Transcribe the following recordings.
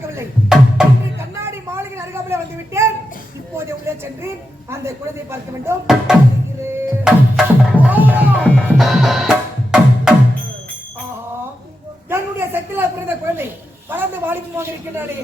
பார்க்கவில்லை. கண்ணாடி மாளிகை அருகாமலே வந்துவிட்டேன் இப்போது இப்போதே உள்ளே சென்று அந்த குழந்தை பார்க்க வேண்டும். தன்னுடைய சக்தியில் பிறந்த குழந்தை பறந்து வாலிபமாக இருக்கின்றானே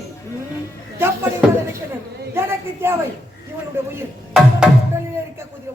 தப்படி நினைக்கிறேன் எனக்கு தேவை. இவனுடைய உயிர். உடலில் இருக்கக்கூடிய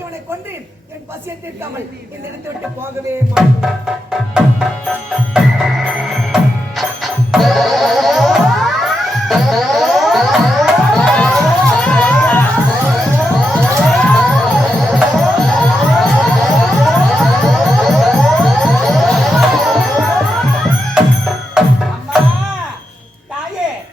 இவனை கொன்று என் பசியை தீர்க்காமல் இந்த இடத்தை விட்டு போகவே மாட்டேன்.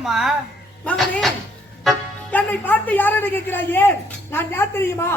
யாரம்மா மகனே என்னை பார்த்து யாரை கேட்கிறாயே? நான் யார் தெரியுமா?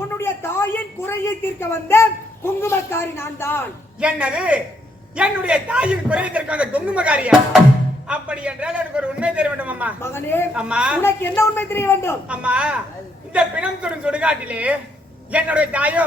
உன்னுடைய தாயின் குறையை தீர்க்க வந்த குங்குமக்காரி நான் தான் என்னது? என்னுடைய தாயின் குறையத்திற்கு வந்த குங்குமகாரியா அப்படி என்றால் எனக்கு ஒரு உண்மை தெரிய வேண்டும் அம்மா. மகனே அம்மா. உனக்கு என்ன உண்மை தெரிய வேண்டும்? அம்மா இந்த பிணம் சுடும் சுடுகாட்டிலே என்னுடைய தாயோ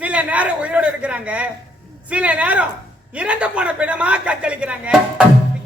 சில நேரம் உயிரோடு இருக்கிறாங்க. சில நேரம் இறந்து போன பிணமா கத்தளிக்கிறாங்க.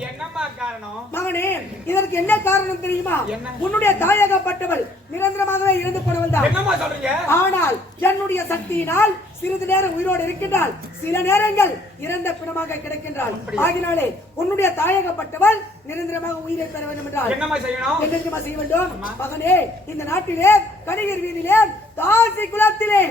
என்னம்மா காரணம்? மகனே இதற்கு என்ன காரணம் தெரியுமா? உன்னுடைய தாயகப்பட்டவள் நிரந்தரமாகவே இறந்து போனவள் தான். என்னம்மா சொல்றீங்க? ஆனால் என்னுடைய சக்தியினால் சிறிது நேரம் உயிரோடு இருக்கின்றாள். சில நேரங்கள் இறந்த பிணமாக கிடக்கின்றாள். ஆகினாலே உன்னுடைய தாயகப்பட்டவள் நிரந்தரமாக உயிரை பெற வேண்டும் என்றால் செய்யணும்? என்ன செய்ய வேண்டும்? மகனே இந்த நாட்டிலே கணிகர் வீதியிலே தாசி குலத்திலே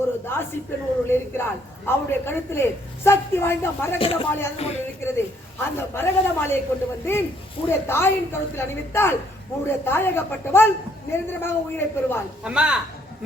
ஒரு தாசி பெண் ஒருவர் இருக்கிறாள். அவருடைய கழுத்திலே சக்தி வாய்ந்த மரகத மாலை அது இருக்கிறது. அந்த மரகத மாலையை கொண்டு வந்து உன்னுடைய தாயின் கழுத்தில் அணிவித்தால் உன்னுடைய தாயகப்பட்டவள் நிரந்தரமாக உயிரை பெறுவாள். அம்மா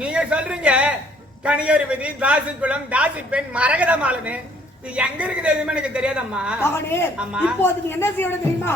நீங்க சொல்றீங்க கணியறிவதி தாசி குளம் தாசி பெண் மரகத மாலனு எங்க இருக்குது எதுவுமே எனக்கு தெரியாதம்மா. அம்மா. இப்போது என்ன செய்ய தெரியுமா?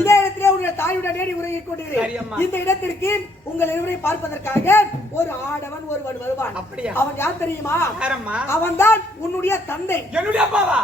இதே இடத்திலே தாயுடன் நேடி உரையை கொண்டு சரி, அம்மா. இந்த இடத்திற்கு உங்கள் இருவரை பார்ப்பதற்காக ஒரு ஆடவன் ஒருவன் வருவான்? அவன் யார் தெரியுமா? யாரம்மா? அவன்தான் உன்னுடைய தந்தை. என்னுடைய அப்பாவா.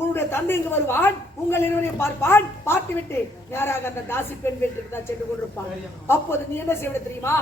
உன்னுடைய தந்தை இங்கு வருவான். உங்கள் இருவரையும் பார்ப்பான். பார்த்துவிட்டு நேராக அந்த தாசி பெண் வீட்டுக்கு தான் சென்று கொண்டிருப்பான். அப்போது நீ என்ன வேண்டும் தெரியுமா?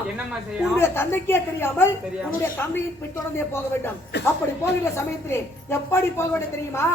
உன்னுடைய தந்தைக்கே தெரியாமல் தெரியாமல். உன்னுடைய தந்தையை பின்தொடர்ந்தே போக வேண்டும். அப்படி போகிற சமயத்திலே எப்படி போக வேண்டும் தெரியுமா?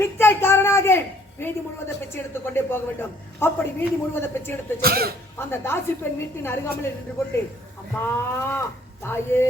பிச்சைக்காரனாக வீதி முழுவதும் பிச்சை எடுத்துக் கொண்டே போக வேண்டும். அப்படி வீதி முழுவதும் பிச்சை எடுத்து சென்று அந்த தாசி பெண் வீட்டின் அருகாமையில் நின்று கொண்டு அம்மா தாயே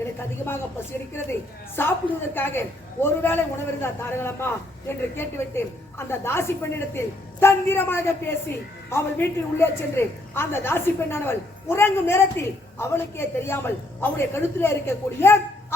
எனக்கு அதிகமாக பசி எடுக்கிறது. சாப்பிடுவதற்காக ஒருவேளை உணவு இருந்தால் தாருங்களம்மா என்று கேட்டுவிட்டு அந்த தாசி பெண்ணிடத்தில் தந்திரமாக பேசி அவள் வீட்டில் உள்ளே சென்று அந்த தாசி பெண்ணானவள் உறங்கும் நேரத்தில் அவளுக்கே தெரியாமல் அவளுடைய கழுத்திலே இருக்கக்கூடிய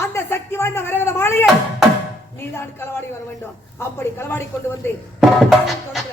அந்த சக்தி வாய்ந்த மரகத மாலையை நீதான் களவாடி வர வேண்டும். அப்படி களவாடி கொண்டு வந்து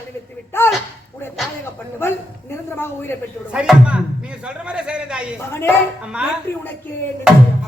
அணிவித்து விட்டால் உடைய தாயகப்பட்டவள் நிரந்தரமாக உயிரை பெற்றுவிடும். சரி அம்மா நீங்க சொல்ற மாதிரி செய்யறேன் தாயி. மகனே அம்மா. உனக்கே நிச்சயம்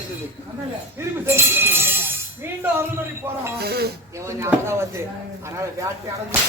இருந்தது. திரும்பி சென்று மீண்டும் அருள்மொழி போறான். இவன் ஞாபகம் வந்து. அதனால வேட்டை அடைஞ்சு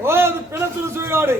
ஓ அது பிளசுறு சுயகாடு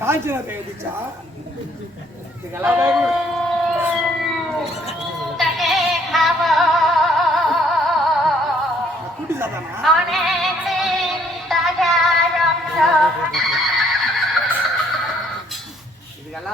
காஞ்சினா கைதிச்சா இதெல்லாம்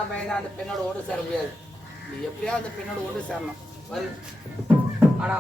இதுக்கெல்லாம் பயந்து அந்த பெண்ணோட ஒன்று சேர முடியாது. நீ எப்படியா அந்த பெண்ணோட ஒன்று சேரணும். வரு. ஆனா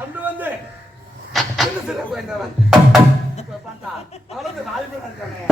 அன்று வந்து என்ன சின்ன பயந்தவன் இப்ப பார்த்தா அவனுக்கு நாலு பேர் இருக்கானே.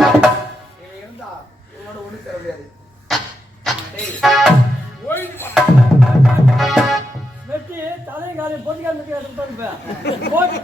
இவன் இருந்தா இவனோட ஒன்று சேர முடியாது. வெட்டி தலையும் காலையும் போட்டு போட்டு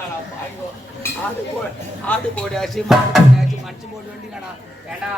ஆடு போ ஆடு போடாச்சு மாடு போடாச்சு மடிச்சு போட வேண்டியடா ஏண்டா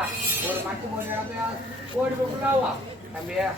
ஒரு மடிச்சு போட்டு கோடி போட்டுலாவா தம்பியா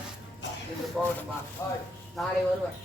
இன்று போகட்டுமா நாளை வருவேன்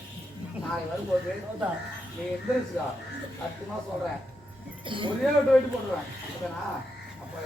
நாளை வரும்போது நீ எந்திரிச்சுக்கா சத்தியமா சொல்றேன் ஒரே விட்டு வெயிட் போடுவேன் அப்பதானா அப்போ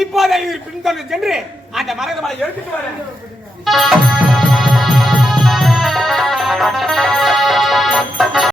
இப்போதை இவர் சென்று அந்த மரத்தை எடுத்துட்டு வரேன்.